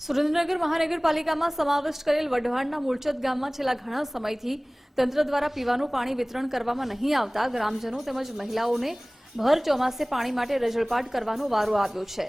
સુરેન્દ્રનગર મહાનગરપાલિકામાં સમાવિષ્ટ કરેલ વઢવાણના મૂળચત ગામમાં છેલ્લા ઘણા સમયથી તંત્ર દ્વારા પીવાનું પાણી વિતરણ કરવામાં નહીં આવતા ગ્રામજનો તેમજ મહિલાઓને ભર ચોમાસે પાણી માટે રજળપાટ કરવાનો વારો આવ્યો છે.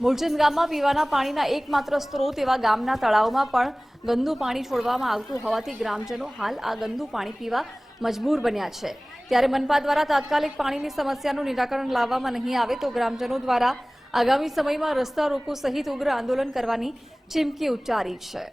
મૂળચંદ ગામમાં પીવાના પાણીના એકમાત્ર સ્ત્રોત એવા ગામના તળાવમાં પણ ગંદુ પાણી છોડવામાં આવતું હોવાથી ગ્રામજનો હાલ આ ગંદુ પાણી પીવા મજબૂર બન્યા છે. ત્યારે મનપા દ્વારા તાત્કાલિક પાણીની સમસ્યાનું નિરાકરણ લાવવામાં નહીં આવે તો ગ્રામજનો દ્વારા આગામી સમયમાં રસ્તા રોકો સહિત ઉગ્ર આંદોલન કરવાની ચીમકી ઉચ્ચારી છે.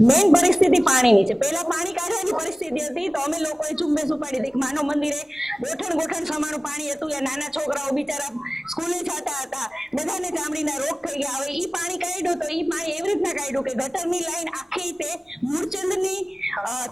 મેઇન પરિસ્થિતિ પાણીની છે. પહેલા પાણી કાઢવાની પરિસ્થિતિ હતી તો અમે લોકોએ ઝુંબેશ ઉપાડી હતી માનવ મંદિરે ગોઠણ ગોઠણ સમાનું પાણી હતું. એ નાના છોકરાઓ બિચારા સ્કૂલે જતા હતા. બધાને ચામડીના રોગ થઈ ગયા. હવે એ પાણી કાઢ્યું તો એ પાણી એવી રીતના કાઢ્યું કે ગટરની લાઈન આખી તે મૂળચંદની અ,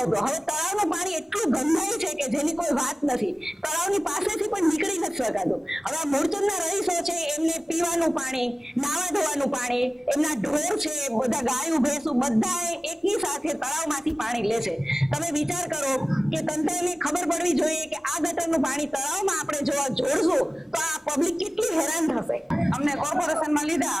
હતું હવે તળાવનું પાણી એટલું ગંધાયું છે કે જેની કોઈ વાત નથી. તળાવની પાસેથી પણ નીકળી નથી શકાતું. હવે આ મૂળચંદના રહીશો છે, એમને પીવાનું પાણી, નાવા ધોવાનું પાણી, એમના ઢોર છે, બધા ગાયું, ભેંસું બધા એકની સાથે તળાવમાંથી પાણી લે છે. તમે વિચાર કરો કે તંત્રને ખબર પડવી જોઈએ કે આ ગટરનું પાણી તળાવમાં આપણે જોવા જોડશું, તો આ પબ્લિક કેટલી હેરાન થશે. અમને કોર્પોરેશનમાં લીધા,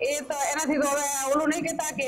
એ તો એનાથી તો હવે ઓલું નહીં કહેતા કે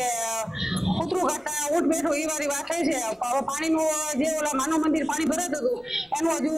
કૂતરું કાઢતા ઊંટ બેઠું એ વાળી વાત થઈ છે. પાણીનું જે ઓલા માનવ મંદિર પાણી ભરાતું હતું, એનું હજુ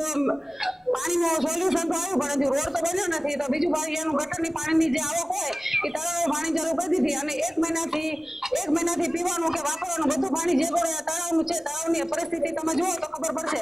પાણીનું સોલ્યુશન તો આવ્યું, પણ હજુ રોડ તો બન્યો નથી. તો બીજું ભાઈ, એનું ગટરની પાણીની જે આવક હોય, એ તળાવ પાણી ચાલુ કરી દીધી અને એક મહિનાથી એક મહિનાથી પીવાનું કે વાપરવાનું બધું પાણી જે કોઈ તળાવનું છે, તળાવની પરિસ્થિતિ તમે જુઓ તો ખબર પડશે.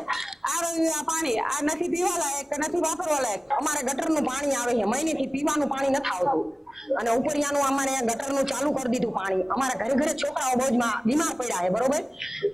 આ રહ્યું આ પાણી, આ નથી પીવા લાયક કે નથી વાપરવા લાયક અમારે ગટરનું પાણી આવે છે, મહિનેથી પીવાનું પાણી નથી આવતું. અને ઉપરિયાનું અમારે ગટરનું ચાલુ કરી દીધું પાણી. અમારા ઘરે ઘરે છોકરાઓ જ બીમાર પડ્યા છે, બરોબર?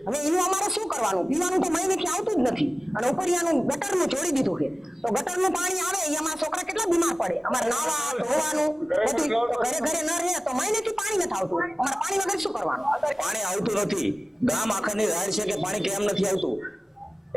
હવે એનું અમારે શું કરવાનું? પીવાનું તો મહિનેથી આવતું જ નથી. અને ઉપરિયાનું ગટરનું છોડી દીધું છે. તો ગટરનું પાણી આવે એ અમારા છોકરા કેટલા બીમાર પડે? અમારે નાવા, ધોવાનું બધું ઘરે ઘરે ન રહે, તો મહિનેથી પાણી નથી આવતું. અમારે પાણી વગર શું કરવાનું? પાણી આવતું નથી. ગામ આખાની રાડ છે કે પાણી કેમ નથી આવતું?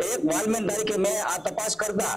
એક વાલમેન તારીખે મેં આ તપાસ કરતા,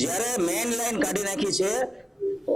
જ્યારે મેઇન લાઈન કાઢી નાખી છે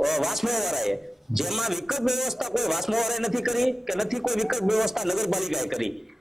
વાસ્મોવાળાએ જેમાં વિકલ્પ વ્યવસ્થા કોઈ વાસ્મોવાળાએ નથી કરી કે નથી કોઈ વિકલ્પ વ્યવસ્થા નગરપાલિકાએ કરી.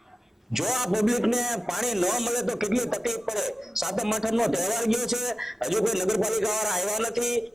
જો આ પબ્લિકને પાણી ન મળે તો કેટલી તકલીફ પડે? સાતમ આઠમ નો તહેવાર ગયો છે. હજુ કોઈ નગરપાલિકા વાળા આવ્યા નથી.